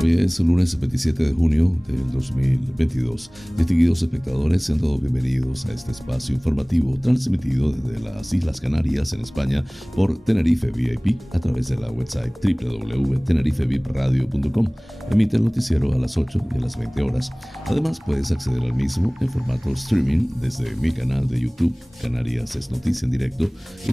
Hoy es lunes 27 de junio del 2022. Distinguidos espectadores, sean todos bienvenidos a este espacio informativo transmitido desde las Islas Canarias en España por Tenerife VIP a través de la website www.tenerifevipradio.com. Emite el noticiero a las 8 y a las 20 horas. Además, puedes acceder al mismo en formato streaming desde mi canal de YouTube, Canarias es Noticia en Directo, y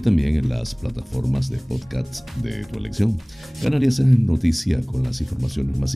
también en las plataformas de podcasts de tu elección. Canarias es Noticia con las informaciones más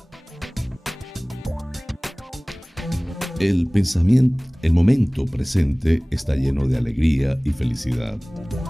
El pensamiento, el momento presente está lleno de alegría y felicidad.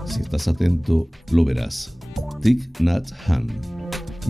Si estás atento, lo verás. Thich Nhat Hanh.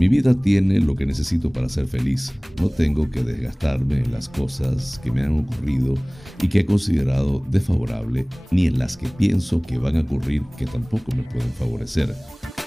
Mi vida tiene lo que necesito para ser feliz. No tengo que desgastarme en las cosas que me han ocurrido y que he considerado desfavorable, ni en las que pienso que van a ocurrir que tampoco me pueden favorecer.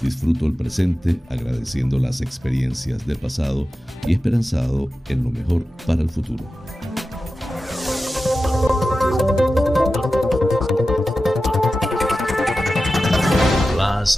Disfruto el presente agradeciendo las experiencias del pasado y esperanzado en lo mejor para el futuro.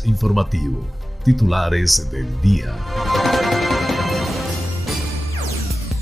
Informativo. Titulares del día.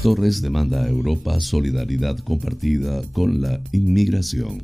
Torres demanda a Europa solidaridad compartida con la inmigración.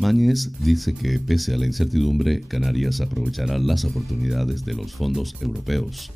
Mañez dice que pese a la incertidumbre, Canarias aprovechará las oportunidades de los fondos europeos.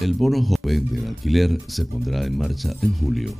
El bono joven del alquiler se pondrá en marcha en julio.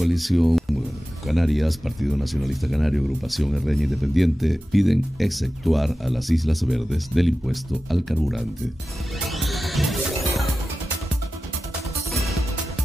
Coalición Canarias, Partido Nacionalista Canario, Agrupación Herreña Independiente piden exceptuar a las Islas Verdes del impuesto al carburante.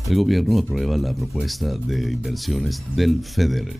El gobierno aprueba la propuesta de inversiones del FEDER.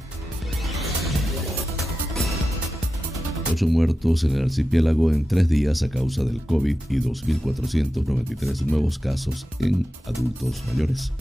Ocho muertos en el archipiélago en tres días a causa del COVID y 2.493 nuevos casos en adultos mayores.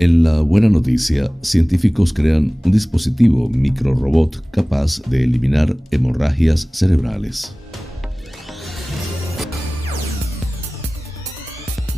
En la buena noticia, científicos crean un dispositivo microrobot capaz de eliminar hemorragias cerebrales.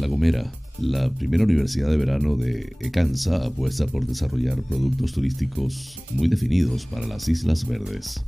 La Gomera, la primera universidad de verano de Ecansa, apuesta por desarrollar productos turísticos muy definidos para las Islas Verdes.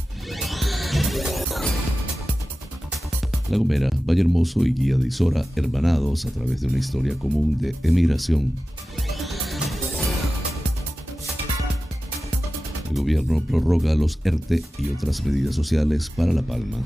La Gomera, Valle Hermoso y Guía de Isora hermanados a través de una historia común de emigración El gobierno prorroga los ERTE y otras medidas sociales para La Palma.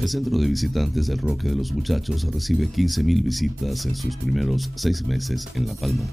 El centro de visitantes del Roque de los Muchachos recibe 15.000 visitas en sus primeros seis meses en La Palma.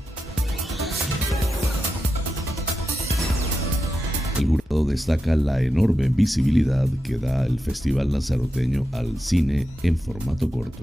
El jurado destaca la enorme visibilidad que da el Festival Lanzaroteño al cine en formato corto.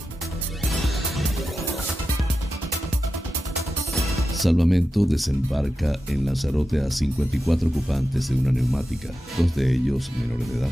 Salvamento desembarca en Lanzarote a 54 ocupantes de una neumática, dos de ellos menores de edad.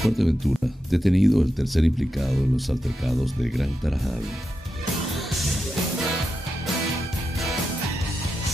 Fuerteventura, detenido el tercer implicado en los altercados de Gran Tarajal.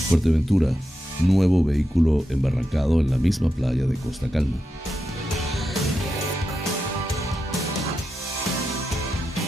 Fuerteventura, nuevo vehículo embarrancado en la misma playa de Costa Calma.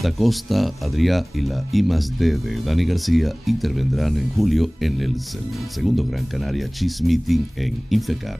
Da Costa, Adrià y la I+D de Dani García intervendrán en julio en el, segundo Gran Canaria Cheese Meeting en Infecar.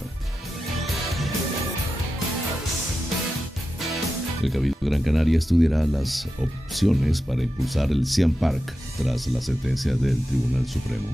El Cabildo Gran Canaria estudiará las opciones para impulsar el Cian Park tras la sentencia del Tribunal Supremo.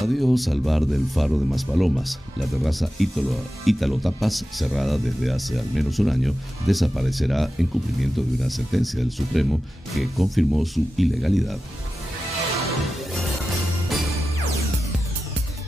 Adiós al bar del Faro de Maspalomas. La terraza Ítalo, Tapas, cerrada desde hace al menos un año, desaparecerá en cumplimiento de una sentencia del Supremo que confirmó su ilegalidad.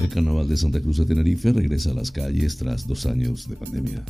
El carnaval de Santa Cruz de Tenerife regresa a las calles tras dos años de pandemia.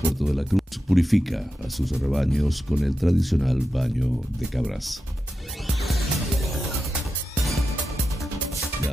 Puerto de la Cruz purifica a sus rebaños con el tradicional baño de cabras.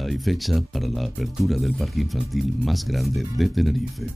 Hay fecha para la apertura del parque infantil más grande de Tenerife.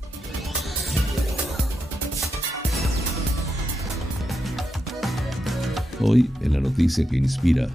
Hoy, en la noticia que inspira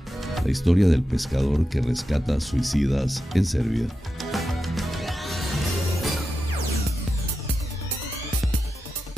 la historia del pescador que rescata suicidas en Serbia.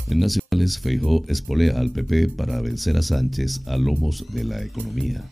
En Nacionales, Feijó espolea al PP para vencer a Sánchez a lomos de la economía.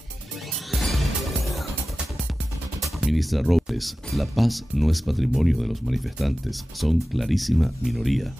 Ministra Robles, la paz no es patrimonio de los manifestantes, son clarísima minoría.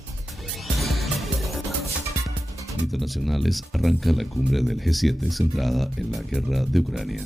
Internacionales arranca la cumbre del G7 centrada en la guerra de Ucrania.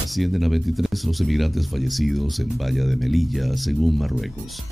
Ascienden a 23 los emigrantes fallecidos en Valla de Melilla, según Marruecos.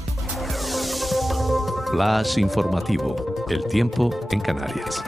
Flash informativo. El tiempo en Canarias.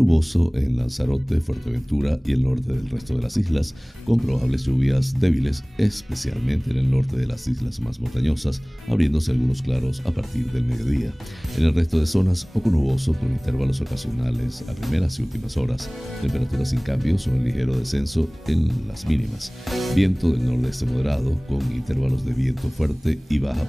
Nuboso en Lanzarote, Fuerteventura y el norte del resto de las islas, con probables lluvias débiles, especialmente en el norte de las islas más montañosas, abriéndose algunos claros a partir del mediodía. En el resto de zonas, poco nuboso con intervalos ocasionales a primeras y últimas horas, temperaturas sin cambios o en ligero descenso en las mínimas. Viento del nordeste moderado con intervalos de viento fuerte y baja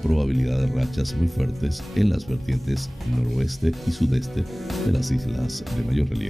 probabilidad de rachas muy fuertes en las vertientes noroeste y sudeste de las islas de mayor relieve.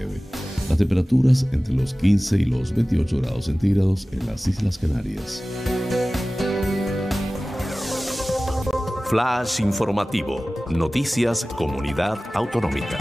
Las temperaturas entre los 15 y los 28 grados centígrados en las Islas Canarias. Flash informativo. Noticias Comunidad Autonómica.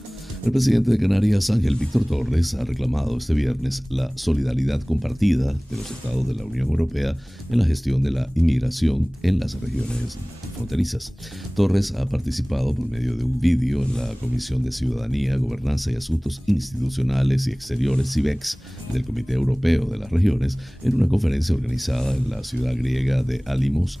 El presidente de Canarias, Ángel Víctor Torres, ha reclamado este viernes la solidaridad compartida de los estados de la Unión Europea en la gestión de la inmigración en las regiones fronterizas. Torres ha participado por medio de un vídeo en la Comisión de Ciudadanía, Gobernanza y Asuntos Institucionales y Exteriores, CIVEX, del Comité Europeo de las Regiones, en una conferencia organizada en la ciudad griega de Alimos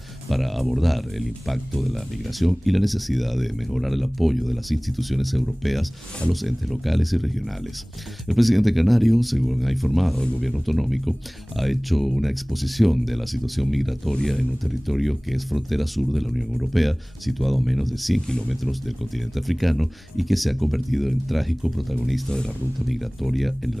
para abordar el impacto de la migración y la necesidad de mejorar el apoyo de las instituciones europeas a los entes locales y regionales. El presidente canario, según ha informado el gobierno autonómico, ha hecho una exposición de la situación migratoria en un territorio que es frontera sur de la Unión Europea, situado a menos de 100 kilómetros del continente africano y que se ha convertido en trágico protagonista de la ruta migratoria en el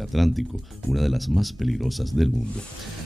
Atlántico, una de las más peligrosas del mundo.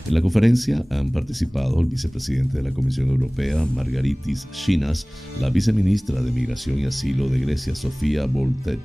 En la conferencia han participado el vicepresidente de la Comisión Europea, Margaritis Chinas, la viceministra de Migración y Asilo de Grecia, Sofía Volte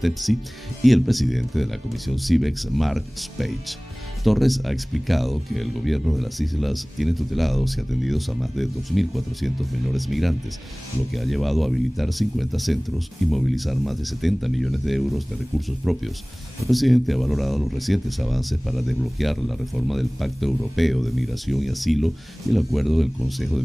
Tepsi y el presidente de la Comisión CIVEX, Mark Spage. Torres ha explicado que el gobierno de las islas tiene tutelados y atendidos a más de 2.400 menores migrantes, lo que ha llevado a habilitar 50 centros y movilizar más de 70 millones de euros de recursos propios. El presidente ha valorado los recientes avances para desbloquear la reforma del Pacto Europeo de Migración y Asilo y el acuerdo del Consejo de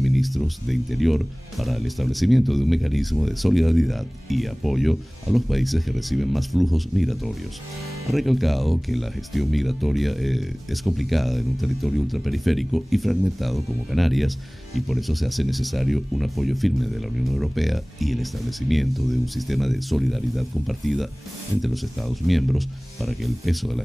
Ministros de Interior para el establecimiento de un mecanismo de solidaridad y apoyo a los países que reciben más flujos migratorios. Ha recalcado que la gestión migratoria eh, es complicada en un territorio ultraperiférico y fragmentado como Canarias y por eso se hace necesario un apoyo firme de la Unión Europea y el establecimiento de un sistema de solidaridad compartida entre los Estados miembros para que el peso de la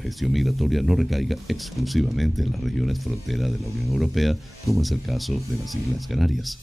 gestión migratoria no recaiga exclusivamente en las regiones frontera de la Unión Europea, como es el caso de las Islas Canarias.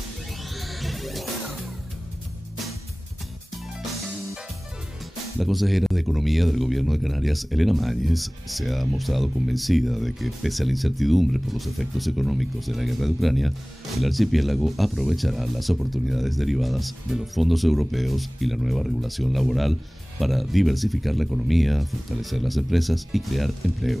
La consejera de Economía del Gobierno de Canarias, Elena Mañez, se ha mostrado convencida de que, pese a la incertidumbre por los efectos económicos de la guerra de Ucrania, el archipiélago aprovechará las oportunidades derivadas de los fondos europeos y la nueva regulación laboral para diversificar la economía, fortalecer las empresas y crear empleo.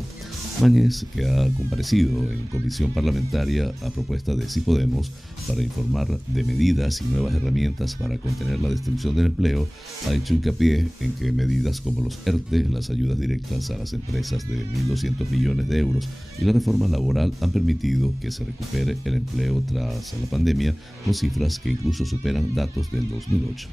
Mañez, que ha comparecido en comisión parlamentaria a propuesta de Sí Podemos para informar de medidas y nuevas herramientas para contener la destrucción del empleo, ha hecho hincapié en que medidas como los ERTE, las ayudas directas a las empresas de 1.200 millones de euros y la reforma laboral han permitido que se recupere el empleo tras la pandemia con cifras que incluso superan datos del 2008.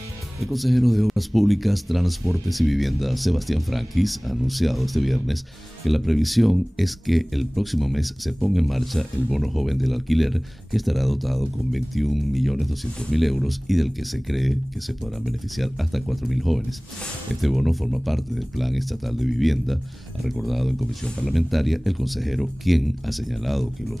El consejero de Obras Públicas, Transportes y Vivienda, Sebastián Frankis, ha anunciado este viernes que la previsión es que el próximo mes se ponga en marcha el bono joven del alquiler, que estará dotado con 21.200.000 euros y del que se cree que se podrán beneficiar hasta 4.000 jóvenes. Este bono forma parte del Plan Estatal de Vivienda, ha recordado en comisión parlamentaria el consejero, quien ha señalado que los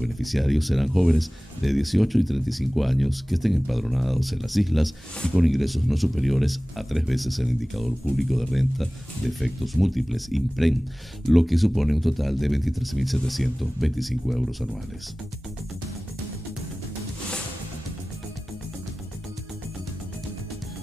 beneficiarios serán jóvenes de 18 y 35 años que estén empadronados en las islas y con ingresos no superiores a tres veces el indicador público de renta de efectos múltiples, IMPREN, lo que supone un total de 23.725 euros anuales.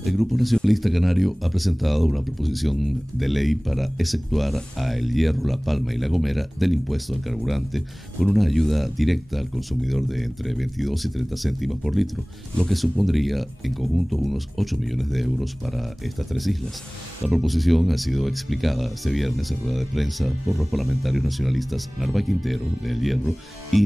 El Grupo Nacionalista Canario ha presentado una proposición de ley para exceptuar a El Hierro, La Palma y La Gomera del impuesto al carburante con una ayuda directa al consumidor de entre 22 y 30 céntimos por litro, lo que supondría en conjunto unos 8 millones de euros para estas tres islas. La proposición ha sido explicada este viernes en rueda de prensa por los parlamentarios nacionalistas Narva Quintero de El Hierro y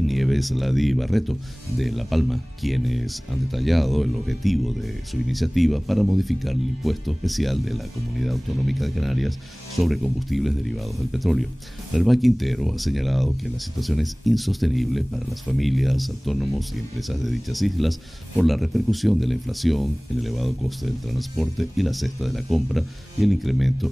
Nieves Ladí Barreto de La Palma, quienes han detallado el objetivo de su iniciativa para modificar el impuesto especial de la Comunidad Autonómica de Canarias sobre combustibles derivados del petróleo. Nerva Quintero ha señalado que la situación es insostenible para las familias, autónomos y empresas de dichas islas por la repercusión de la inflación, el elevado coste del transporte y la cesta de la compra y el incremento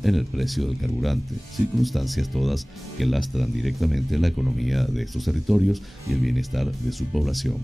en el precio del carburante, circunstancias todas que lastran directamente la economía de estos territorios y el bienestar de su población.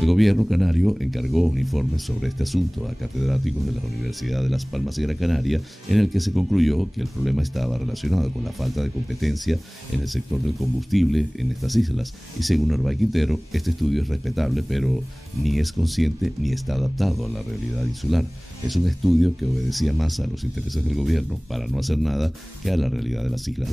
El gobierno canario encargó un informe sobre este asunto a catedráticos de la Universidad de Las Palmas y Gran Canaria, en el que se concluyó que el problema estaba relacionado con la falta de competencia en el sector del combustible en estas islas. Y según Orbay Quintero, este estudio es respetable, pero ni es consciente ni está adaptado a la realidad insular. Es un estudio que obedecía más a los intereses del gobierno para no hacer nada que a la realidad de las Islas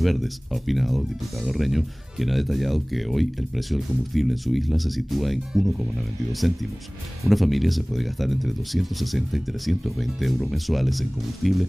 Verdes, ha opinado el diputado Reño, quien ha detallado que hoy el precio del combustible en su isla se sitúa en 1,92 céntimos. Una familia se puede gastar entre 260 y 320 euros mensuales en combustible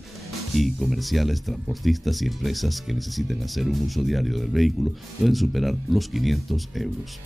y comerciales, transportistas y empresas que necesiten hacer un uso diario del vehículo pueden superar los 500 euros.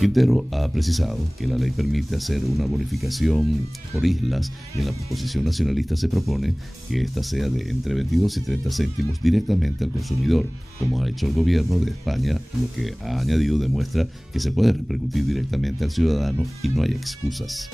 Quintero ha precisado que la ley permite hacer una bonificación por islas y en la proposición nacionalista se propone que ésta sea de entre 22 y 30 céntimos directamente al consumidor, como ha hecho el gobierno de España, lo que ha añadido demuestra que se puede repercutir directamente al ciudadano y no hay excusas.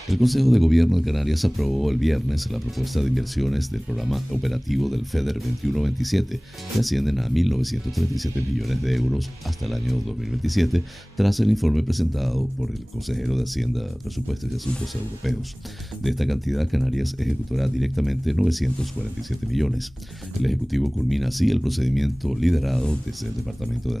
El Consejo de Gobierno de Canarias aprobó el viernes la propuesta de inversiones del programa operativo del FEDER 2127, que ascienden a 1.937 millones de euros hasta el año 2027, tras el informe presentado por el consejero de Hacienda, Presupuestos y Asuntos Europeos. De esta cantidad, Canarias ejecutará directamente 947 millones. El Ejecutivo culmina así el procedimiento liderado desde el Departamento de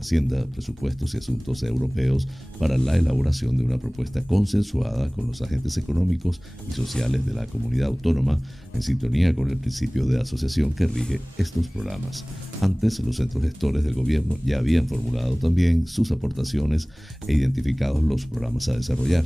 Hacienda, Presupuestos y Asuntos Europeos para la elaboración de una propuesta consensuada con los agentes económicos económicos y sociales de la comunidad autónoma en sintonía con el principio de asociación que rige estos programas. Antes, los centros gestores del gobierno ya habían formulado también sus aportaciones e identificado los programas a desarrollar.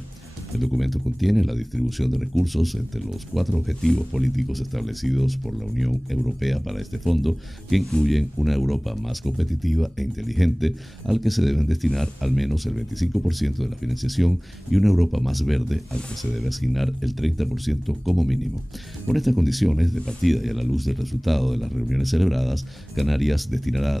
El documento contiene la distribución de recursos entre los cuatro objetivos políticos establecidos por la Unión Europea para este fondo, que incluyen una Europa más competitiva e inteligente, al que se deben destinar al menos el 25% de la financiación, y una Europa más verde, al que se debe asignar el 30% como mínimo. Con estas condiciones de partida y a la luz del resultado de las reuniones celebradas, Canarias destinará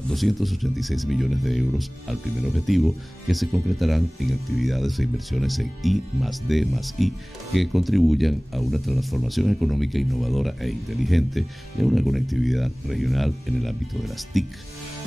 286 millones de euros al primer objetivo, que se concretarán en actividades e inversiones en I más D más I que contribuyan a una transformación económica innovadora e inteligente y a una conectividad regional en el ámbito de las TIC.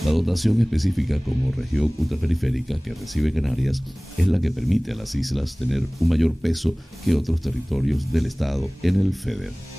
La dotación específica como región ultraperiférica que recibe Canarias es la que permite a las islas tener un mayor peso que otros territorios del Estado en el FEDER.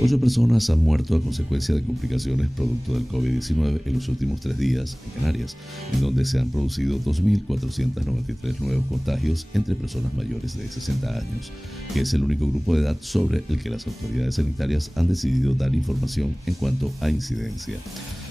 Ocho personas han muerto a consecuencia de complicaciones producto del COVID-19 en los últimos tres días en Canarias, en donde se han producido 2.493 nuevos contagios entre personas mayores de 60 años, que es el único grupo de edad sobre el que las autoridades sanitarias han decidido dar información en cuanto a incidencia.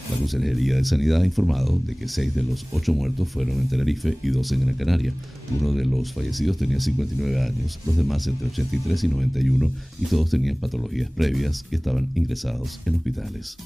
La Consejería de Sanidad ha informado de que seis de los ocho muertos fueron en Tenerife y dos en Gran Canaria. Uno de los fallecidos tenía 59 años, los demás entre 83 y 91 y todos tenían patologías previas y estaban ingresados en hospitales.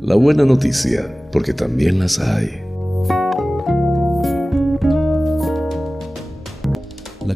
La buena noticia, porque también las hay.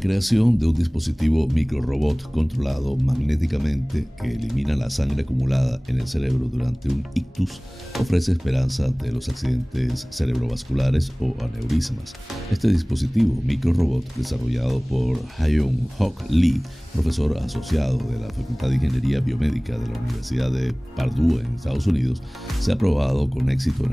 Creación de un dispositivo microrobot controlado magnéticamente que elimina la sangre acumulada en el cerebro durante un ictus ofrece esperanza ante los accidentes cerebrovasculares o aneurismas. Este dispositivo microrobot, desarrollado por Hyun Hok Lee, profesor asociado de la Facultad de Ingeniería Biomédica de la Universidad de Purdue en Estados Unidos, se ha probado con éxito en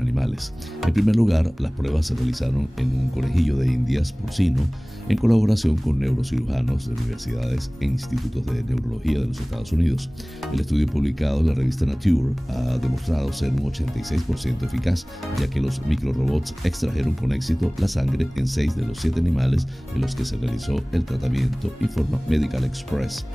animales. En primer lugar, las pruebas se realizaron en un conejillo de indias porcino en colaboración con neurocirujanos de universidades e institutos de neurología de los Estados Unidos. El estudio publicado en la revista Nature ha demostrado ser un 86% eficaz, ya que los microrobots extrajeron con éxito la sangre en seis de los siete animales en los que se realizó el tratamiento, informa Medical Express.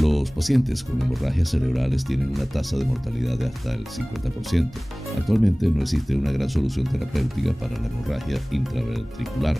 Los pacientes con hemorragias cerebrales tienen una tasa de mortalidad de hasta el 50%. Actualmente no existe una gran solución terapéutica para la hemorragia intraventricular.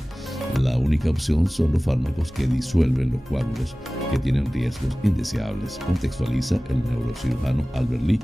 La única opción son los fármacos que disuelven los coágulos que tienen riesgos indeseables, contextualiza el neurocirujano Albert Lee,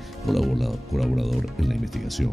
colaborador en la investigación.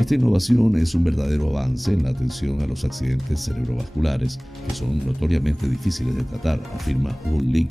Esta innovación es un verdadero avance en la atención a los accidentes cerebrovasculares, que son notoriamente difíciles de tratar, afirma Wu Lee.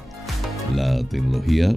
La tecnología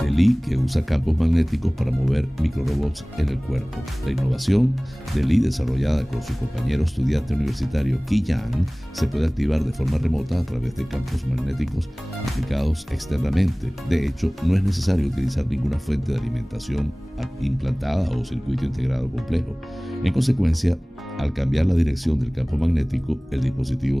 de Lee que usa campos magnéticos para mover microrobots en el cuerpo. La innovación de Lee desarrollada con su compañero estudiante universitario Ki Yang se puede activar de forma remota a través de campos magnéticos aplicados externamente. De hecho, no es necesario utilizar ninguna fuente de alimentación implantada o circuito integrado complejo. En consecuencia, al cambiar la dirección del campo magnético, el dispositivo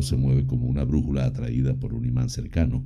se mueve como una brújula atraída por un imán cercano.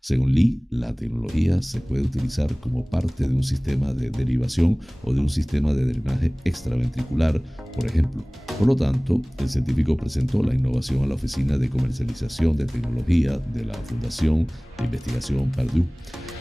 Según Lee, la tecnología se puede utilizar como parte de un sistema de derivación o de un sistema de drenaje extraventricular, por ejemplo. Por lo tanto, el científico presentó la innovación a la Oficina de Comercialización de Tecnología de la Fundación de Investigación Purdue.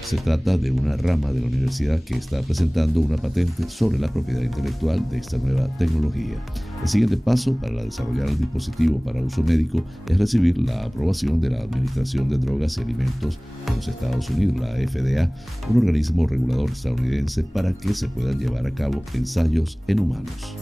Se trata de una rama de la universidad que está presentando una patente sobre la propiedad intelectual de esta nueva tecnología. El siguiente paso para desarrollar el dispositivo para uso médico es recibir la aprobación de la Administración de Drogas y Alimentos de los Estados Unidos, la FDA, un organismo regulador estadounidense, para que se puedan llevar a cabo ensayos en humanos.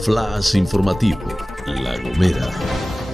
Flash informativo, La Gomera.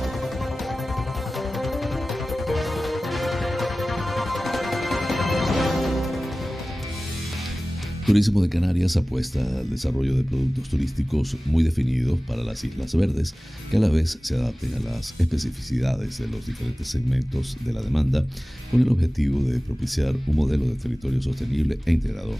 Turismo de Canarias apuesta al desarrollo de productos turísticos muy definidos para las Islas Verdes, que a la vez se adapten a las especificidades de los diferentes segmentos de la demanda, con el objetivo de propiciar un modelo de territorio sostenible e integrador,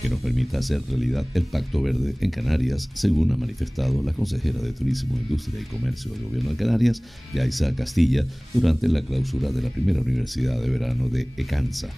que nos permita hacer realidad el Pacto Verde en Canarias, según ha manifestado la consejera de Turismo, Industria y Comercio del Gobierno de Canarias, Yaisa Castilla, durante la clausura de la primera Universidad de Verano de Ecansa.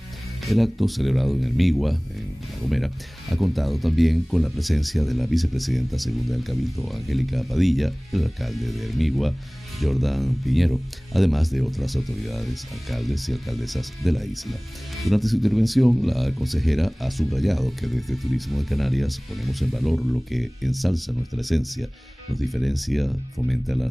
El acto celebrado en Hermigua, en La Gomera, ha contado también con la presencia de la vicepresidenta segunda del Cabildo, Angélica Padilla, el alcalde de Hermigua, Jordan Piñero, además de otras autoridades, alcaldes y alcaldesas de la isla. Durante su intervención, la consejera ha subrayado que desde Turismo de Canarias ponemos en valor lo que ensalza nuestra esencia, nos diferencia, fomenta la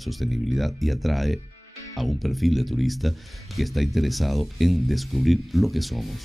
sostenibilidad y atrae a un perfil de turista que está interesado en descubrir lo que somos.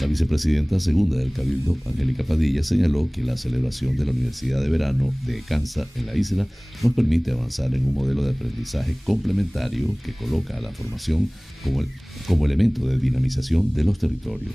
La vicepresidenta segunda del Cabildo, Angélica Padilla, señaló que la celebración de la Universidad de Verano de Kansas en la isla nos permite avanzar en un modelo de aprendizaje complementario que coloca a la formación como, como elemento de dinamización de los territorios.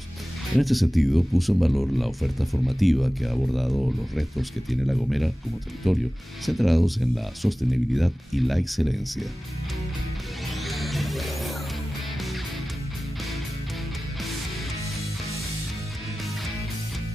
En este sentido, puso en valor la oferta formativa que ha abordado los retos que tiene La Gomera como territorio, centrados en la sostenibilidad y la excelencia.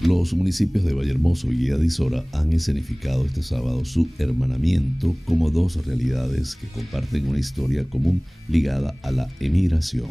Los municipios de Vallehermoso y Guía de Isora han escenificado este sábado su hermanamiento como dos realidades que comparten una historia común ligada a la emigración.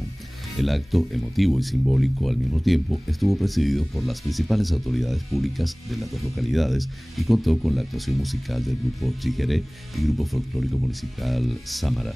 El acto emotivo y simbólico al mismo tiempo estuvo presidido por las principales autoridades públicas de las dos localidades y contó con la actuación musical del grupo Chijeré y grupo folclórico municipal Samara.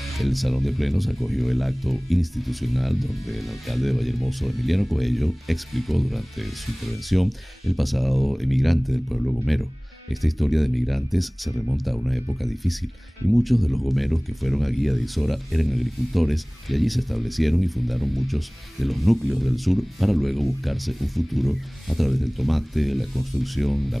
El Salón de Plenos acogió el acto institucional donde el alcalde de Vallehermoso, Emiliano Coello, explicó durante su intervención el pasado emigrante del pueblo gomero. Esta historia de migrantes se remonta a una época difícil y muchos de los gomeros que fueron a Guía de Isora eran agricultores y allí se establecieron y fundaron muchos de los núcleos del sur para luego buscarse un futuro a través del tomate, la construcción, la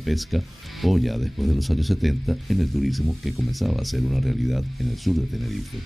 pesca o ya después de los años 70 en el turismo que comenzaba a ser una realidad en el sur de Tenerife.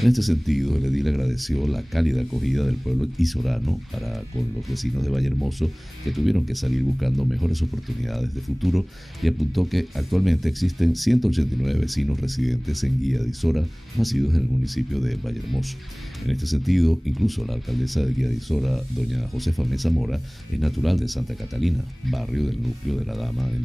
En este sentido, el edil agradeció la cálida acogida del pueblo isorano para con los vecinos de Valle Hermoso que tuvieron que salir buscando mejores oportunidades de futuro y apuntó que actualmente existen 189 vecinos residentes en Guía de Isora, nacidos en el municipio de Vallehermoso. En este sentido, incluso la alcaldesa de Guía de Isora, doña Josefa Mesa Mora, es natural de Santa Catalina, barrio del núcleo de la Dama en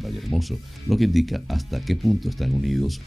Vallehermoso, lo que indica hasta qué punto están unidos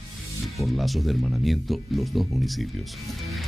por lazos de hermanamiento los dos municipios.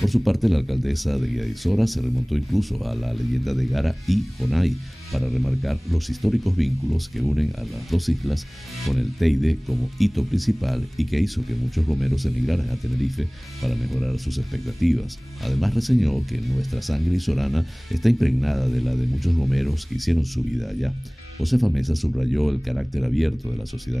Por su parte, la alcaldesa de Guía de Isora se remontó incluso a la leyenda de Gara y Jonay, para remarcar los históricos vínculos que unen a las dos islas con el Teide como hito principal y que hizo que muchos gomeros emigraran a Tenerife para mejorar sus expectativas. Además reseñó que nuestra sangre isorana está impregnada de la de muchos gomeros que hicieron su vida allá. Josefa Mesa subrayó el carácter abierto de la sociedad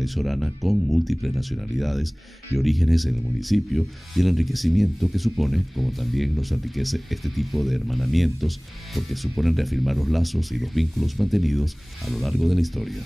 isorana con múltiples nacionalidades y orígenes en el municipio y el enriquecimiento que supone, como también nos enriquece este tipo de hermanamientos, porque suponen reafirmar los lazos y los vínculos mantenidos a lo largo de la historia.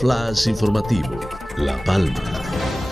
Flash informativo, La Palma.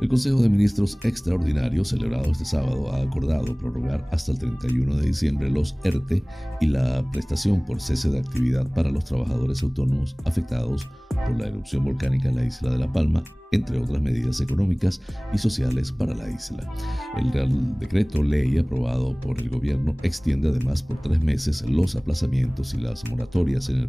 El Consejo de Ministros Extraordinario, celebrado este sábado, ha acordado prorrogar hasta el 31 de diciembre los ERTE y la prestación por cese de actividad para los trabajadores autónomos afectados por la erupción volcánica en la isla de La Palma entre otras medidas económicas y sociales para la isla. El Real Decreto Ley aprobado por el gobierno extiende además por tres meses los aplazamientos y las moratorias en el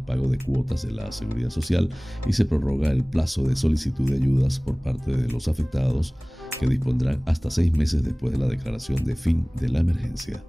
pago de cuotas de la seguridad social y se prorroga el plazo de solicitud de ayudas por parte de los afectados que dispondrán hasta seis meses después de la declaración de fin de la emergencia.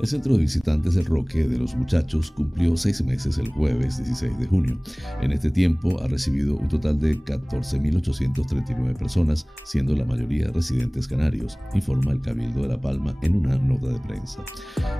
El centro de visitantes del Roque de los Muchachos cumplió seis meses el jueves 16 de junio. En este tiempo ha recibido un total de 14.839 personas, siendo la mayoría residentes canarios, informa el Cabildo de La Palma en una nota de prensa.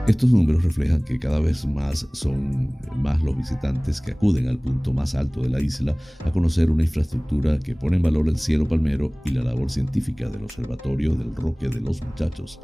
Estos números reflejan que cada vez más son más los visitantes que acuden al punto más alto de la isla a conocer una infraestructura que pone en valor el cielo palmero y la labor científica del Observatorio del Roque de los Muchachos.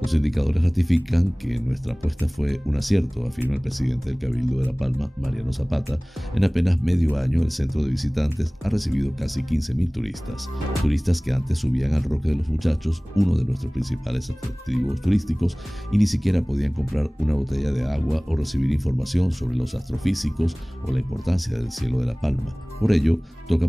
Los indicadores ratifican que nuestra apuesta fue un acierto, afirma el presidente del Cabildo de La Palma, Mariano Zapata. En apenas medio año, el centro de visitantes ha recibido casi 15.000 turistas. Turistas que antes subían al Roque de los Muchachos, uno de nuestros principales atractivos turísticos, y ni siquiera podían comprar una botella de agua o recibir información sobre los astrofísicos o la importancia del cielo de La Palma. Por ello, toca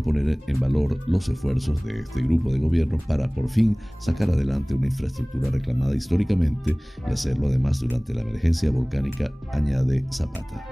poner en valor los esfuerzos de este grupo de gobierno para por fin sacar adelante una infraestructura reclamada históricamente y hacerlo además durante la emergencia volcánica, añade Zapata.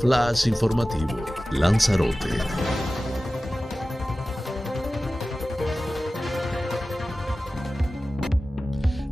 Flash informativo, Lanzarote.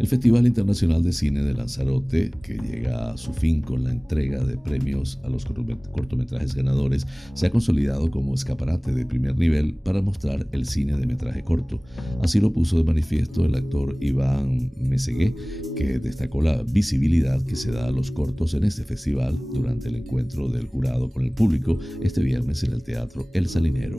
El Festival Internacional de Cine de Lanzarote, que llega a su fin con la entrega de premios a los cortometrajes ganadores, se ha consolidado como escaparate de primer nivel para mostrar el cine de metraje corto. Así lo puso de manifiesto el actor Iván Mesegué, que destacó la visibilidad que se da a los cortos en este festival durante el encuentro del jurado con el público este viernes en el Teatro El Salinero.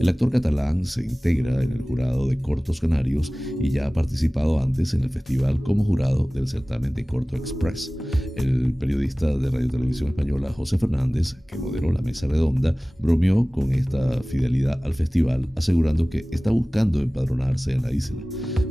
El actor catalán se integra en el jurado de cortos canarios y ya ha participado antes en el Festival festival como jurado del certamen de Corto Express. El periodista de Radio Televisión Española José Fernández, que moderó la mesa redonda, bromeó con esta fidelidad al festival, asegurando que está buscando empadronarse en la isla.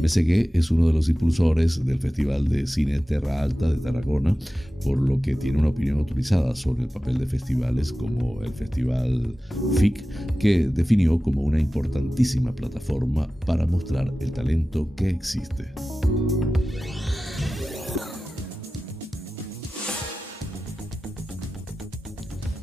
Mesegué es uno de los impulsores del Festival de Cine Terra Alta de Tarragona, por lo que tiene una opinión autorizada sobre el papel de festivales como el Festival FIC, que definió como una importantísima plataforma para mostrar el talento que existe.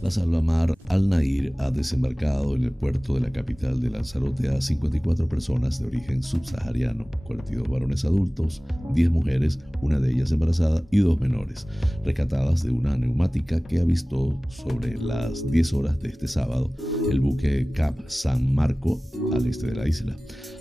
La salvamar Al Nair ha desembarcado en el puerto de la capital de Lanzarote a 54 personas de origen subsahariano, 42 varones adultos, 10 mujeres, una de ellas embarazada y dos menores, rescatadas de una neumática que avistó sobre las 10 horas de este sábado el buque Cap San Marco al este de la isla.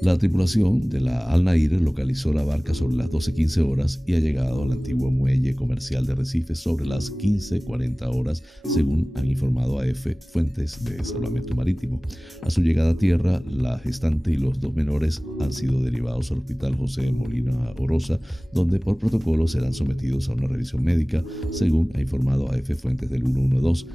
La tripulación de la Al Nair localizó la barca sobre las 12.15 horas y ha llegado al antiguo muelle comercial de Recife sobre las 15.40 horas, según han informado a Fuentes de salvamento marítimo. A su llegada a tierra, la gestante y los dos menores han sido derivados al Hospital José Molina Orosa, donde por protocolo serán sometidos a una revisión médica, según ha informado a EFE fuentes del 112,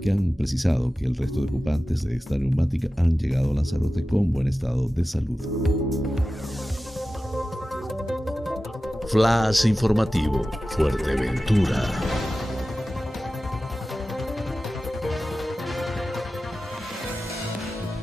que han precisado que el resto de ocupantes de esta neumática han llegado a Lanzarote con buen estado de salud. Flash informativo, Fuerteventura.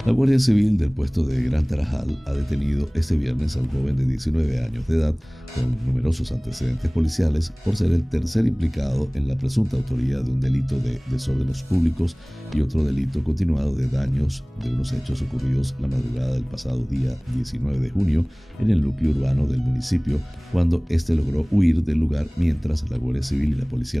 La Guardia Civil del puesto de Gran Tarajal ha detenido este viernes a un joven de 19 años de edad con numerosos antecedentes policiales por ser el tercer implicado en la presunta autoría de un delito de desórdenes públicos y otro delito continuado de daños de unos hechos ocurridos la madrugada del pasado día 19 de junio en el núcleo urbano del municipio, cuando éste logró huir del lugar mientras la Guardia Civil y la policía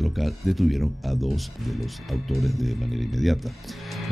local detuvieron a dos de los autores de manera inmediata.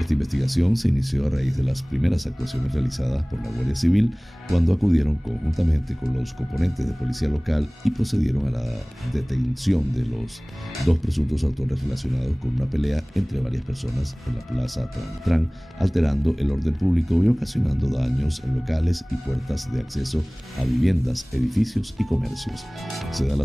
Esta investigación se inició a raíz de las primeras actuaciones realizadas por la Guardia Civil cuando acudieron conjuntamente con los componentes de policía local y procedieron a la detención de los dos presuntos autores relacionados con una pelea entre varias personas en la plaza Tran, alterando el orden público y ocasionando daños en locales y puertas de acceso a viviendas, edificios y comercios. Se da la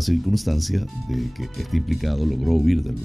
circunstancia de que este implicado logró huir del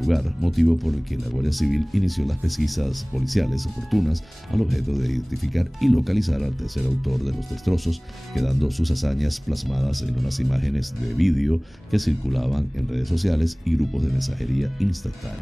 lugar, motivo por el que la Guardia Civil inició las pesquisas policiales oportunas al objeto de identificar y localizar al tercer autor de los destrozos, quedando sus hazañas plasmadas en unas imágenes de vídeo que circulaban en redes sociales y grupos de mensajería instantánea.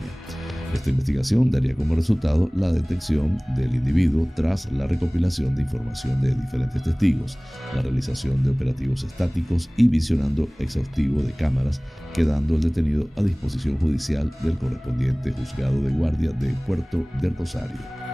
Esta investigación daría como resultado la detección del individuo tras la recopilación de información de diferentes testigos, la realización de operativos estáticos y visionando exhaustivo de cámaras, quedando el detenido a disposición judicial del correspondiente juzgado de guardia de Puerto del Rosario.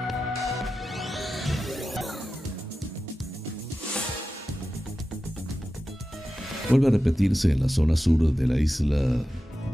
Vuelve a repetirse en la zona sur de la isla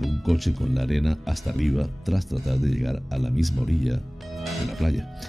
un coche con la arena hasta arriba tras tratar de llegar a la misma orilla de la playa.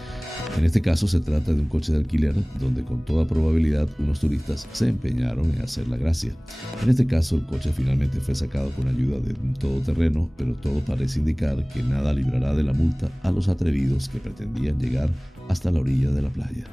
En este caso se trata de un coche de alquiler donde con toda probabilidad unos turistas se empeñaron en hacer la gracia. En este caso el coche finalmente fue sacado con ayuda de un todoterreno, pero todo parece indicar que nada librará de la multa a los atrevidos que pretendían llegar hasta la orilla de la playa.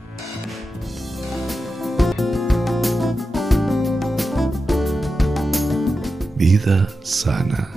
Vida sana.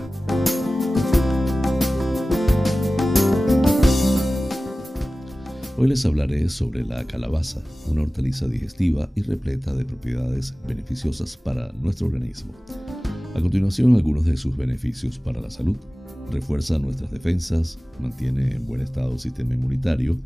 Hoy les hablaré sobre la calabaza, una hortaliza digestiva y repleta de propiedades beneficiosas para nuestro organismo. A continuación, algunos de sus beneficios para la salud. Refuerza nuestras defensas, mantiene en buen estado el sistema inmunitario,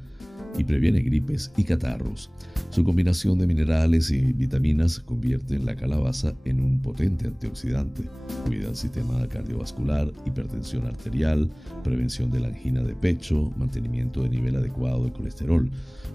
y previene gripes y catarros. Su combinación de minerales y vitaminas convierte la calabaza en un potente antioxidante. Cuida el sistema cardiovascular, hipertensión arterial, prevención de la angina de pecho, mantenimiento de nivel adecuado de colesterol.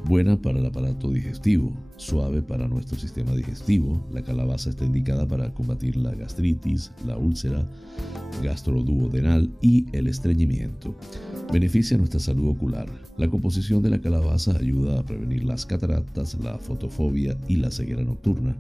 Buena para el aparato digestivo, suave para nuestro sistema digestivo. La calabaza está indicada para combatir la gastritis, la úlcera gastroduodenal y el estreñimiento. Beneficia nuestra salud ocular. La composición de la calabaza ayuda a prevenir las cataratas, la fotofobia y la ceguera nocturna.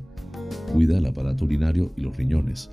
Cuida el aparato urinario y los riñones.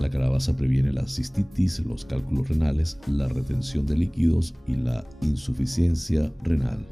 La calabaza previene la cistitis, los cálculos renales, la retención de líquidos y la insuficiencia renal.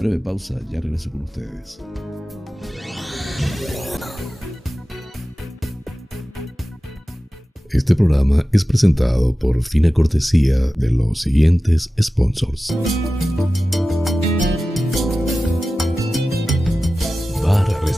Breve pausa, ya regreso con ustedes. Este programa es presentado por fina cortesía de los siguientes sponsors.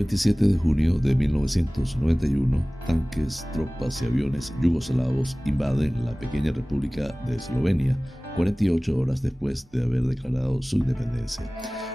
27 de junio de 1991, tanques, tropas y aviones yugoslavos invaden la pequeña república de Eslovenia 48 horas después de haber declarado su independencia.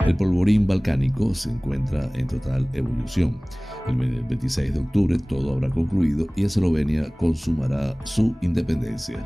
El polvorín balcánico se encuentra en total evolución. El 26 de octubre todo habrá concluido y Eslovenia consumará su independencia.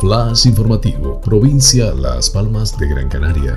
Flash informativo, provincia Las Palmas de Gran Canaria.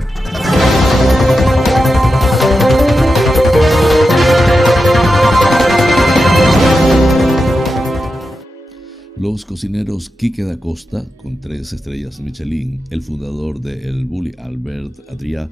Los cocineros Quique da Costa, con tres estrellas Michelin, el fundador de El Bully Albert Adrià,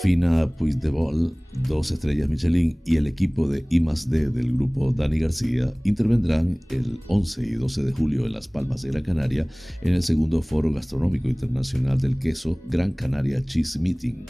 Fina Puigdebol, dos estrellas Michelin y el equipo de I+D del grupo Dani García intervendrán el 11 y 12 de julio en Las Palmas de Gran Canaria en el segundo Foro Gastronómico Internacional del Queso Gran Canaria Cheese Meeting.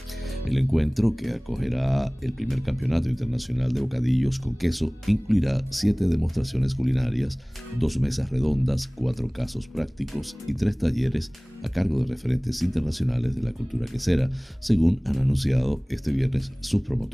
El encuentro, que acogerá el primer campeonato internacional de bocadillos con queso, incluirá siete demostraciones culinarias, dos mesas redondas, cuatro casos prácticos y tres talleres a cargo de referentes internacionales de la cultura quesera, según han anunciado este viernes sus promotores.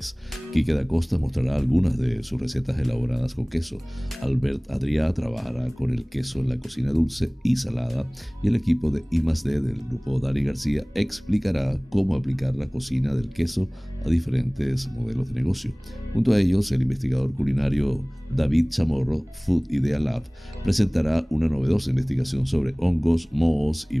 Quique da Costa mostrará algunas de sus recetas elaboradas con queso. Albert Adrià trabajará con el queso en la cocina dulce y salada y el equipo de I+D del grupo Dari García explicará cómo aplicar la cocina del queso a diferentes modelos de negocio. Junto a ellos, el investigador culinario David Chamorro, Food Idea Lab, presentará una novedosa investigación sobre hongos, mohos y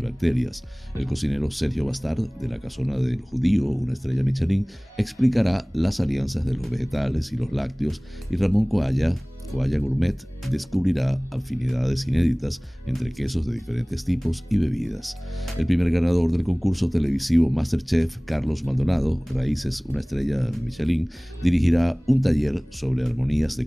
bacterias. El cocinero Sergio Bastard, de la casona del judío, una estrella Michelin, explicará las alianzas de los vegetales y los lácteos y Ramón Coalla, Coalla Gourmet descubrirá afinidades inéditas entre quesos de diferentes tipos y bebidas. El primer ganador del concurso televisivo Masterchef, Carlos Maldonado, Raíces, una estrella Michelin, dirigirá un taller sobre armonías de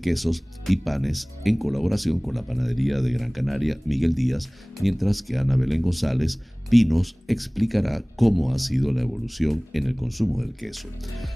quesos y panes en colaboración con la panadería de Gran Canaria Miguel Díaz, mientras que Ana Belén González Pinos explicará cómo ha sido la evolución en el consumo del queso.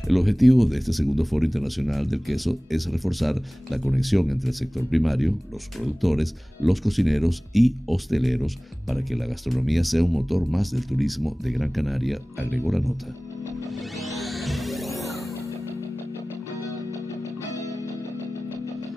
El objetivo de este segundo foro internacional del queso es reforzar la conexión entre el sector primario, los productores, los cocineros y hosteleros para que la gastronomía sea un motor más del turismo de Gran Canaria, agregó la nota.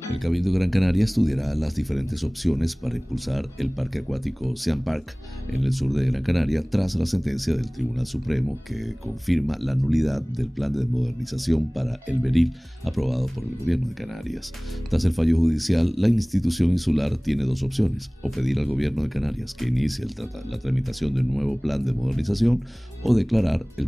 El Cabildo Gran Canaria estudiará las diferentes opciones para impulsar el parque acuático Sean Park en el sur de Gran Canaria tras la sentencia del Tribunal Supremo que confirma la nulidad del plan de modernización para el Beril aprobado por el gobierno de Canarias. Tras el fallo judicial, la institución insular tiene dos opciones, o pedir al gobierno de Canarias que inicie la tramitación de un nuevo plan de modernización o declarar el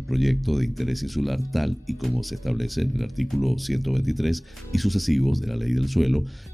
proyecto de interés insular tal y como se establece en el artículo 123 y sucesivos de la ley del suelo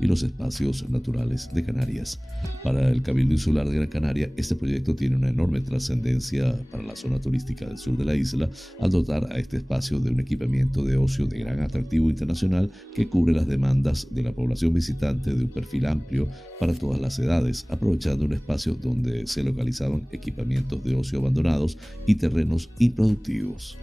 y los espacios naturales de Canarias. Para el Cabildo Insular de Gran Canaria, este proyecto tiene una enorme trascendencia para la zona turística del sur de la isla al dotar a este espacio de un equipamiento de ocio de gran atractivo internacional que cubre las demandas de la población visitante de un perfil amplio para todas las edades, aprovechando un espacio donde se localizaban equipamientos de ocio abandonados y terrenos improductivos.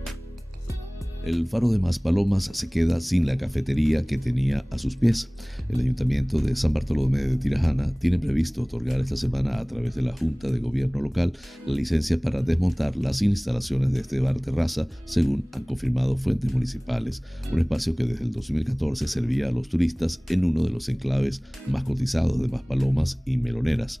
El faro de Maspalomas se queda sin la cafetería que tenía a sus pies. El ayuntamiento de San Bartolomé de Tirajana tiene previsto otorgar esta semana a través de la Junta de Gobierno local la licencia para desmontar las instalaciones de este bar terraza, según han confirmado fuentes municipales, un espacio que desde el 2014 servía a los turistas en uno de los enclaves más cotizados de Maspalomas y Meloneras.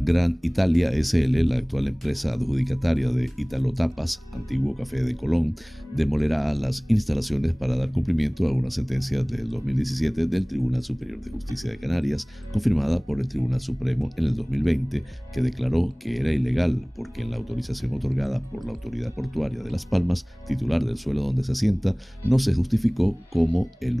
Gran Italia SL, la actual empresa adjudicataria de Italo Tapas, antiguo café de Colón, demolerá las instalaciones para dar cumplimiento a una sentencia del 2017 del Tribunal Superior de Justicia de Canarias, confirmada por el Tribunal Supremo en el 2020, que declaró que era ilegal porque en la autorización otorgada por la Autoridad Portuaria de Las Palmas, titular del suelo donde se asienta, no se justificó cómo el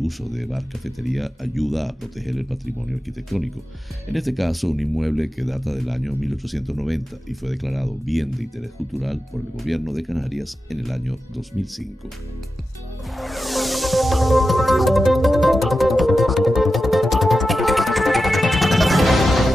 uso de bar cafetería ayuda a proteger el patrimonio arquitectónico. En este caso, un inmueble que data del año 1890 y fue declarado bien de interés cultural por el gobierno de Canarias en el año 2005.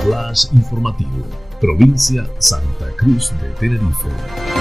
Flash informativo, provincia Santa Cruz de Tenerife.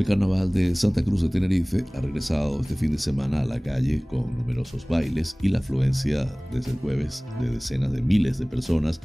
El carnaval de Santa Cruz de Tenerife ha regresado este fin de semana a la calle con numerosos bailes y la afluencia desde el jueves de decenas de miles de personas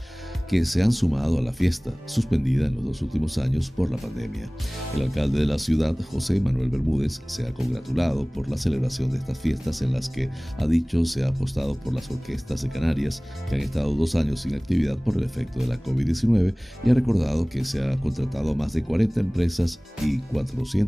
que se han sumado a la fiesta, suspendida en los dos últimos años por la pandemia. El alcalde de la ciudad, José Manuel Bermúdez, se ha congratulado por la celebración de estas fiestas en las que, ha dicho, se ha apostado por las orquestas de Canarias, que han estado dos años sin actividad por el efecto de la COVID-19, y ha recordado que se ha contratado a más de 40 empresas y 400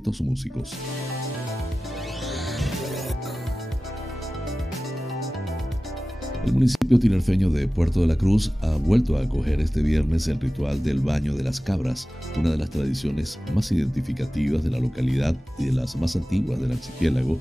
El municipio tinerfeño de Puerto de la Cruz ha vuelto a acoger este viernes el ritual del baño de las cabras, una de las tradiciones más identificativas de la localidad y de las más antiguas del archipiélago,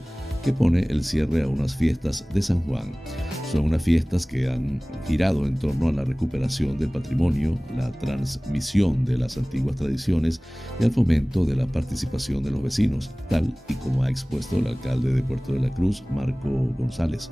que pone el cierre a unas fiestas de San Juan. Son unas fiestas que han girado en torno a la recuperación del patrimonio, la transmisión de las antiguas tradiciones y al fomento de la participación de los vecinos, tal y como ha expuesto el alcalde de Puerto de la Cruz, Marco González.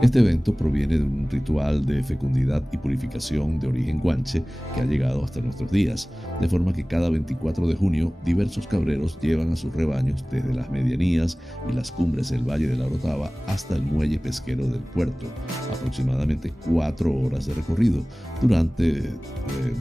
Este evento proviene de un ritual de fecundidad y purificación de origen guanche que ha llegado hasta nuestros días, de forma que cada 24 de junio diversos cabreros llevan a sus rebaños desde las medianías y las cumbres del Valle de la Orotava hasta el muelle pesquero del puerto, aproximadamente cuatro horas de recorrido, durante eh,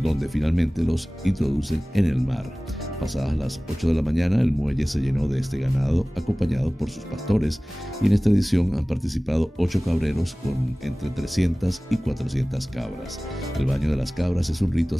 donde finalmente los introducen en el mar. Pasadas las 8 de la mañana, el muelle se llenó de este ganado acompañado por sus pastores y en esta edición han participado 8 cabreros con entre 300 y 400 cabras. El baño de las cabras es un rito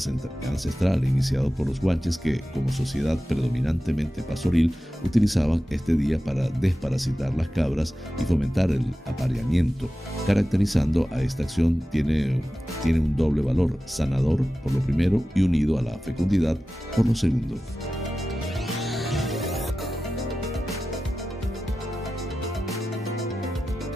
ancestral iniciado por los guanches que, como sociedad predominantemente pastoril, utilizaban este día para desparasitar las cabras y fomentar el apareamiento. Caracterizando a esta acción tiene, tiene un doble valor, sanador por lo primero y unido a la fecundidad por lo segundo.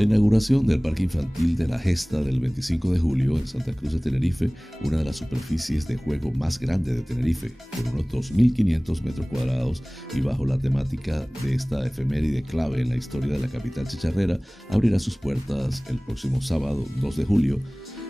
La inauguración del Parque Infantil de la Gesta del 25 de julio en Santa Cruz de Tenerife, una de las superficies de juego más grandes de Tenerife, con unos 2.500 metros cuadrados y bajo la temática de esta efeméride clave en la historia de la capital chicharrera, abrirá sus puertas el próximo sábado 2 de julio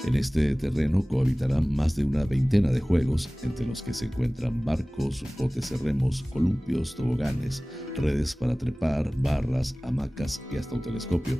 en este terreno cohabitarán más de una veintena de juegos, entre los que se encuentran barcos, botes de remos, columpios, toboganes, redes para trepar, barras, hamacas y hasta un telescopio.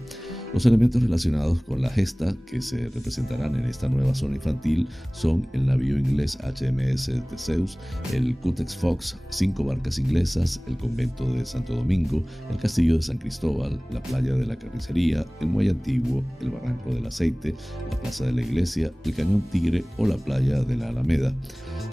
Los elementos relacionados con la gesta que se representarán en esta nueva zona infantil son el navío inglés HMS Theseus, el Cutex Fox, cinco barcas inglesas, el convento de Santo Domingo, el castillo de San Cristóbal, la playa de la carnicería, el muelle antiguo, el barranco del aceite, la plaza de la iglesia, el cañón Tigre o la playa de la Alameda.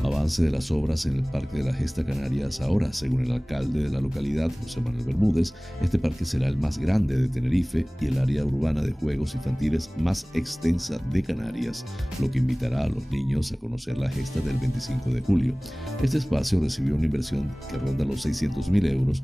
Avance de las obras en el Parque de la Gesta Canarias ahora, según el alcalde de la localidad, José Manuel Bermúdez, este parque será el más grande de Tenerife y el área urbana de juegos infantiles más extensa de Canarias, lo que invitará a los niños a conocer la gesta del 25 de julio. Este espacio recibió una inversión que ronda los 600 mil euros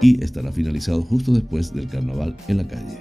y estará finalizado justo después del carnaval en la calle.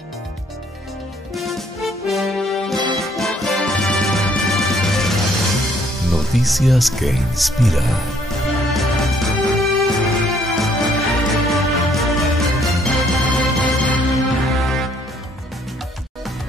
Noticias que inspiran.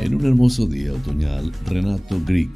En un hermoso día otoñal, Renato Grieg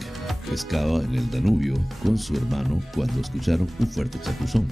pescaba en el Danubio con su hermano cuando escucharon un fuerte chapuzón.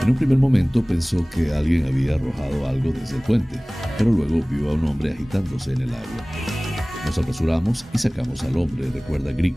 En un primer momento pensó que alguien había arrojado algo desde el puente, pero luego vio a un hombre agitándose en el agua. Nos apresuramos y sacamos al hombre, recuerda Grieg.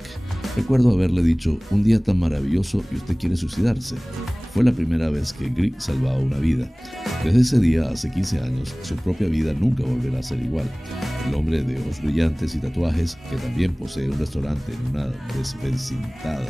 Recuerdo haberle dicho, un día tan maravilloso y usted quiere suicidarse. Fue la primera vez que Grieg salvaba una vida. Desde ese día, hace 15 años, su propia vida nunca volverá a ser igual. El hombre de ojos brillantes y tatuajes, que también posee un restaurante en una desvencintada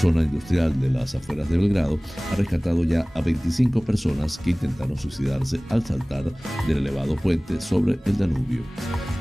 zona industrial de las afueras de Belgrado, ha rescatado ya a 25 personas que intentaron suicidarse al saltar del elevado puente sobre el Danubio.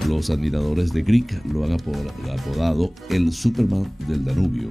Los admiradores de Grieg lo han apodado el Superman del Danubio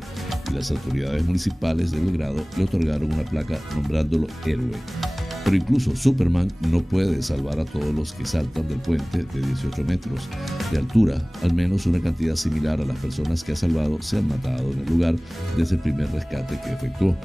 y las autoridades municipales de Belgrado le otorgaron una placa placa nombrandolo héroe. Pero incluso Superman no puede salvar a todos los que saltan del puente de 18 metros de altura. Al menos una cantidad similar a las personas que ha salvado se han matado en el lugar desde el primer rescate que efectuó.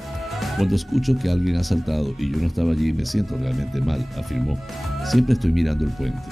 Cuando escucho que alguien ha saltado y yo no estaba allí me siento realmente mal, afirmó. Siempre estoy mirando el puente.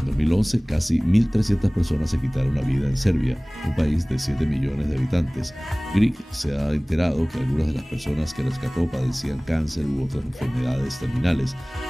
En 2011 casi 1.300 personas se quitaron la vida en Serbia, un país de 7 millones de habitantes. Grieg se ha enterado que algunas de las personas que rescató padecían cáncer u otras enfermedades terminales,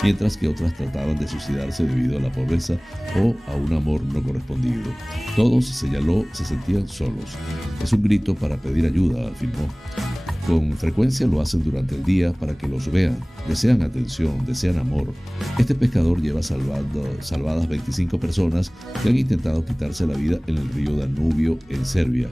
mientras que otras trataban de suicidarse debido a la pobreza o a un amor no correspondido. Todos, señaló, se sentían solos. Es un grito para pedir ayuda, afirmó. Con frecuencia lo hacen durante el día para que los vean, desean atención, desean amor. Este pescador lleva salvadas 25 personas que han intentado quitarse la vida en el río Danubio en Serbia.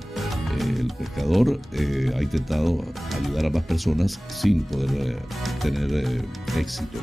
El pescador eh, ha intentado ayudar a más personas sin poder eh, tener eh, éxito.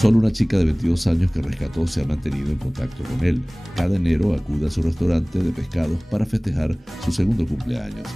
Solo una chica de 22 años que rescató se ha mantenido en contacto con él. Cada enero acude a su restaurante de pescados para festejar su segundo cumpleaños.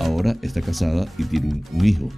Ahora está casada y tiene un, hijo.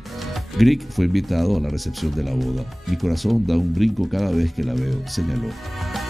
Grieg fue invitado a la recepción de la boda. Mi corazón da un brinco cada vez que la veo, señaló.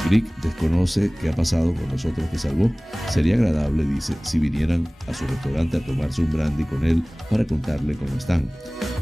Grieg desconoce qué ha pasado con los otros que salvó. Sería agradable, dice, si vinieran a su restaurante a tomarse un brandy con él para contarle cómo están.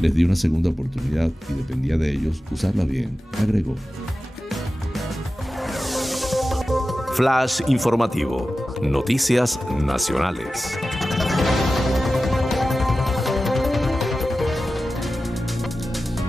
Les di una segunda oportunidad y dependía de ellos usarla bien, agregó. Flash informativo Noticias Nacionales.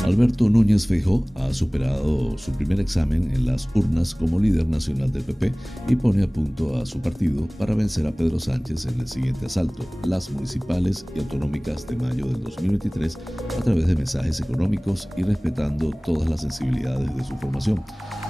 Alberto Núñez Fejo ha superado su primer examen en las urnas como líder nacional del PP y pone a punto a su partido para vencer a Pedro Sánchez en el siguiente asalto, las municipales y autonómicas de mayo del 2023, a través de mensajes económicos y respetando todas las sensibilidades de su formación.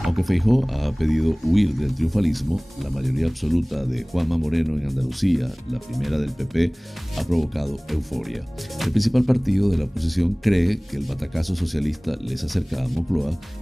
Aunque Feijó ha pedido huir del triunfalismo, la mayoría absoluta de Juanma Moreno en Andalucía, la primera del PP, ha provocado euforia. El principal partido de la oposición cree que el batacazo social socialista les acerca a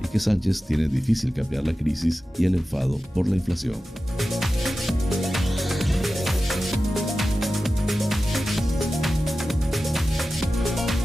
Y que Sánchez tiene difícil cambiar la crisis y el enfado por la inflación.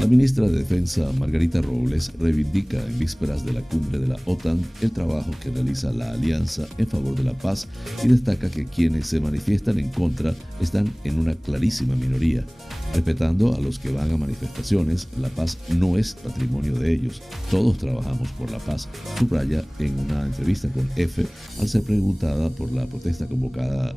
La ministra de Defensa, Margarita Robles, reivindica en vísperas de la cumbre de la OTAN el trabajo que realiza la alianza en favor de la paz y destaca que quienes se manifiestan en contra están en una clarísima minoría. Respetando a los que van a manifestaciones, la paz no es patrimonio de ellos. Todos trabajamos por la paz, subraya en una entrevista con EFE al ser preguntada por la protesta convocada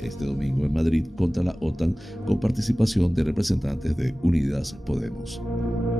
este domingo en Madrid contra la OTAN con participación de representantes de Unidas Podemos.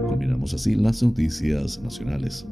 Combinamos así las noticias nacionales.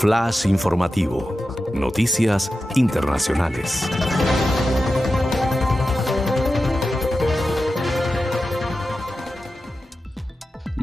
Flash informativo. Noticias internacionales.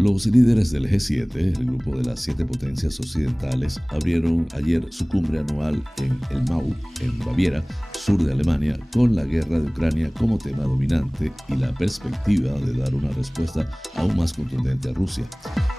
Los líderes del G7, el grupo de las siete potencias occidentales, abrieron ayer su cumbre anual en el Mau, en Baviera, sur de Alemania, con la guerra de Ucrania como tema dominante y la perspectiva de dar una respuesta aún más contundente a Rusia.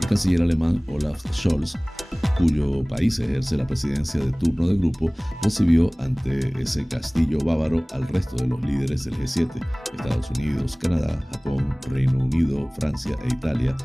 El canciller alemán Olaf Scholz cuyo país ejerce la presidencia de turno del grupo, recibió ante ese castillo bávaro al resto de los líderes del G7, Estados Unidos, Canadá, Japón, Reino Unido, Francia e Italia,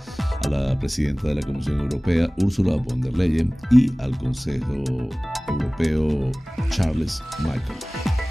a la presidenta de la Comisión Europea, Ursula von der Leyen, y al Consejo Europeo, Charles Michael.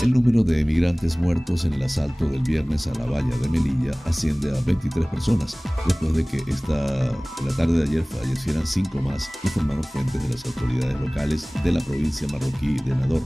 El número de emigrantes muertos en el asalto del viernes a la valla de Melilla asciende a 23 personas, después de que esta, la tarde de ayer fallecieran cinco más, informaron fuentes de las autoridades locales de la provincia marroquí de Nador,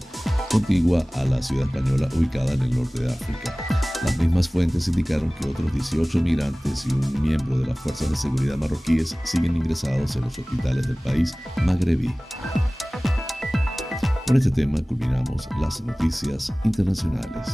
contigua a la ciudad española ubicada en el norte de África. Las mismas fuentes indicaron que otros 18 migrantes y un miembro de las fuerzas de seguridad marroquíes siguen ingresados en los hospitales del país magrebí. Con este tema culminamos las noticias internacionales.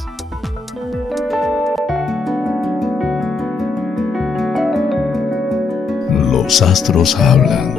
Los astros hablan.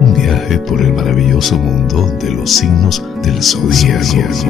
Un viaje por el maravilloso mundo de los signos del zodiaco.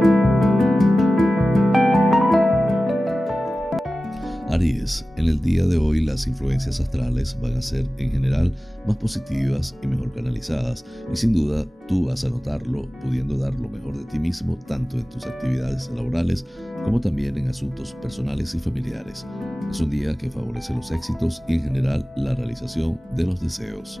Las influencias astrales van a ser en general más positivas y mejor canalizadas y sin duda tú vas a notarlo pudiendo dar lo mejor de ti mismo tanto en tus actividades laborales como también en asuntos personales y familiares. Es un día que favorece los éxitos y en general la realización de los deseos.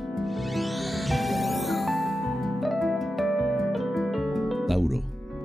Tauro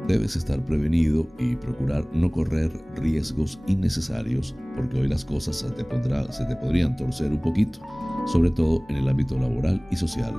debes estar prevenido y procurar no correr riesgos innecesarios, porque hoy las cosas se te, podrían torcer un poquito, sobre todo en el ámbito laboral y social.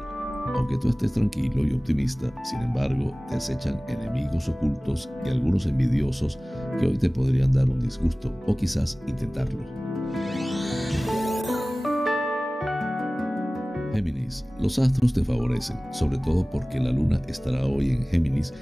Aunque tú estés tranquilo y optimista, sin embargo, te acechan enemigos ocultos y algunos envidiosos que hoy te podrían dar un disgusto o quizás intentarlo. Géminis, los astros te favorecen, sobre todo porque la luna estará hoy en Géminis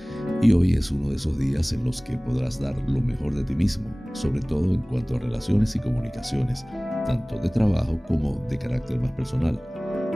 y hoy es uno de esos días en los que podrás dar lo mejor de ti mismo, sobre todo en cuanto a relaciones y comunicaciones, tanto de trabajo como de carácter más personal.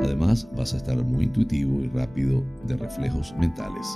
Además, vas a estar muy intuitivo y rápido de reflejos mentales.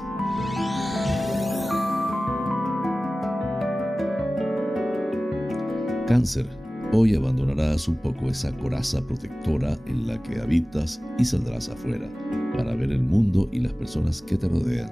Cáncer, Hoy abandonarás un poco esa coraza protectora en la que habitas y saldrás afuera para ver el mundo y las personas que te rodean.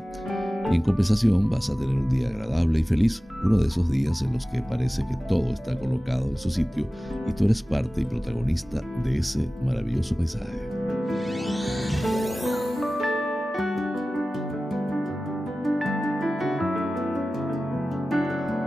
Y en compensación vas a tener un día agradable y feliz, uno de esos días en los que parece que todo está colocado en su sitio y tú eres parte y protagonista de ese maravilloso paisaje.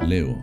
Leo,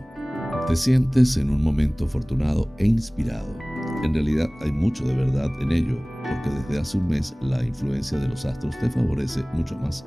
te sientes en un momento afortunado e inspirado. En realidad hay mucho de verdad en ello, porque desde hace un mes la influencia de los astros te favorece mucho más.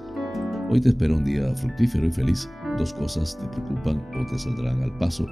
Hoy te espera un día fructífero y feliz. Dos cosas te preocupan o te saldrán al paso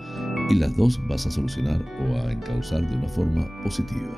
y las dos vas a solucionar o a encauzar de una forma positiva.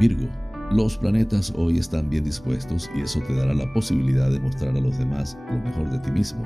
Virgo, los planetas hoy están bien dispuestos y eso te dará la posibilidad de mostrar a los demás lo mejor de ti mismo,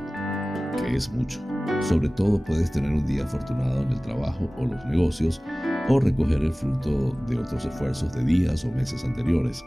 que es mucho. Sobre todo puedes tener un día afortunado en el trabajo o los negocios o recoger el fruto de otros esfuerzos de días o meses anteriores.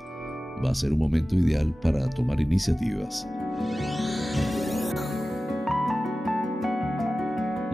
Va a ser un momento ideal para tomar iniciativas.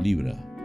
Libra.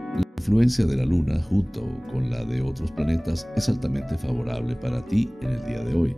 La influencia de la Luna junto con la de otros planetas es altamente favorable para ti en el día de hoy.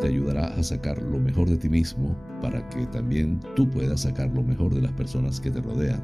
Te ayudará a sacar lo mejor de ti mismo para que también tú puedas sacar lo mejor de las personas que te rodean.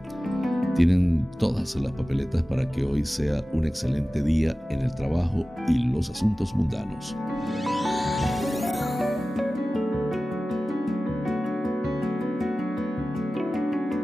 Tienen todas las papeletas para que hoy sea un excelente día en el trabajo y los asuntos mundanos.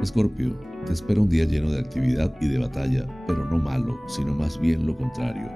Escorpio, te espera un día lleno de actividad y de batalla, pero no malo, sino más bien lo contrario.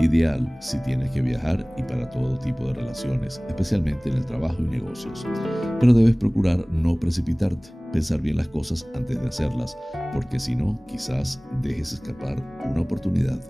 Ideal si tienes que viajar y para todo tipo de relaciones, especialmente en el trabajo y negocios. Pero debes procurar no precipitarte, pensar bien las cosas antes de hacerlas, porque si no, quizás dejes escapar una oportunidad.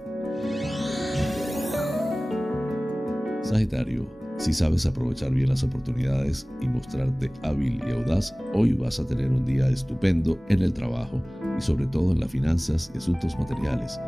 Sagitario, si sabes aprovechar bien las oportunidades y mostrarte hábil y audaz, hoy vas a tener un día estupendo en el trabajo y sobre todo en las finanzas y asuntos materiales.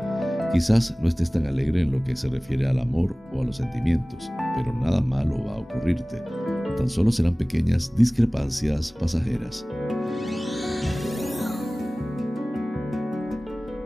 Quizás no estés tan alegre en lo que se refiere al amor o a los sentimientos, pero nada malo va a ocurrirte. Tan solo serán pequeñas discrepancias pasajeras.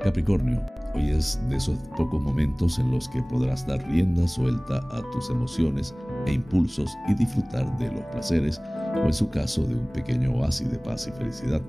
Capricornio, hoy es de esos pocos momentos en los que podrás dar rienda suelta a tus emociones e impulsos y disfrutar de los placeres o en su caso de un pequeño oasis de paz y felicidad.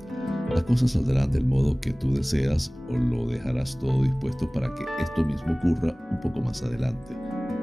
Las cosas saldrán del modo que tú deseas o lo dejarás todo dispuesto para que esto mismo ocurra un poco más adelante.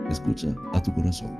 Escucha a tu corazón.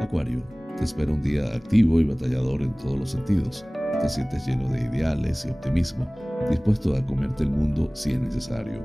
Acuario, te espera un día activo y batallador en todos los sentidos. Te sientes lleno de ideales y optimismo, dispuesto a comerte el mundo si es necesario.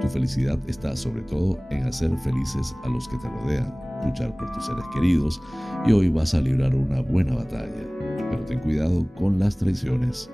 Tu felicidad está sobre todo en hacer felices a los que te rodean, luchar por tus seres queridos y hoy vas a librar una buena batalla. Pero ten cuidado con las traiciones.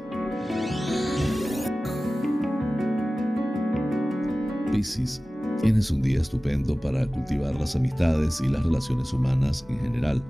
Piscis, tienes un día estupendo para cultivar las amistades y las relaciones humanas en general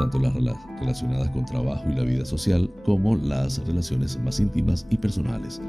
tanto las relacionadas con trabajo y la vida social como las relaciones más íntimas y personales.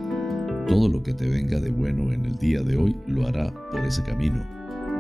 Todo lo que te venga de bueno en el día de hoy lo hará por ese camino.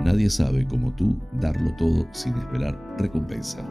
Nadie sabe como tú darlo todo sin esperar recompensa.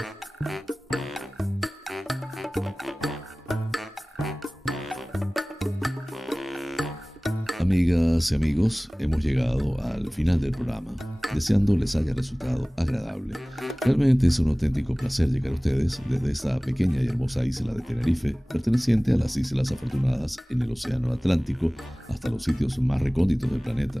Amigas y amigos, hemos llegado al final del programa deseando les haya resultado agradable. Realmente es un auténtico placer llegar a ustedes desde esta pequeña y hermosa isla de Tenerife, perteneciente a las Islas Afortunadas en el Océano Atlántico, hasta los sitios más recónditos del planeta.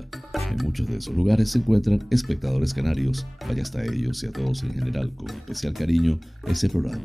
En muchos de esos lugares se encuentran espectadores canarios. Vaya hasta ellos y a todos en general con especial cariño ese programa.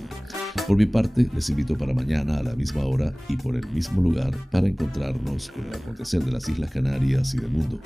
Por mi parte, les invito para mañana a la misma hora y por el mismo lugar para encontrarnos con el acontecer de las Islas Canarias y del mundo.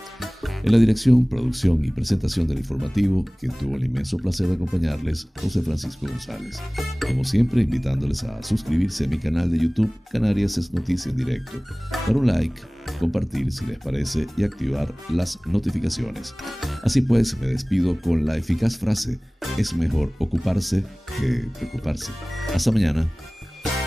En la dirección, producción y presentación del informativo, quien tuvo el inmenso placer de acompañarles, José Francisco González. Como siempre, invitándoles a suscribirse a mi canal de YouTube, Canarias es Noticia en Directo, dar un like, compartir si les parece y activar las notificaciones. Así pues, me despido con la eficaz frase, es mejor ocuparse que preocuparse. Hasta mañana.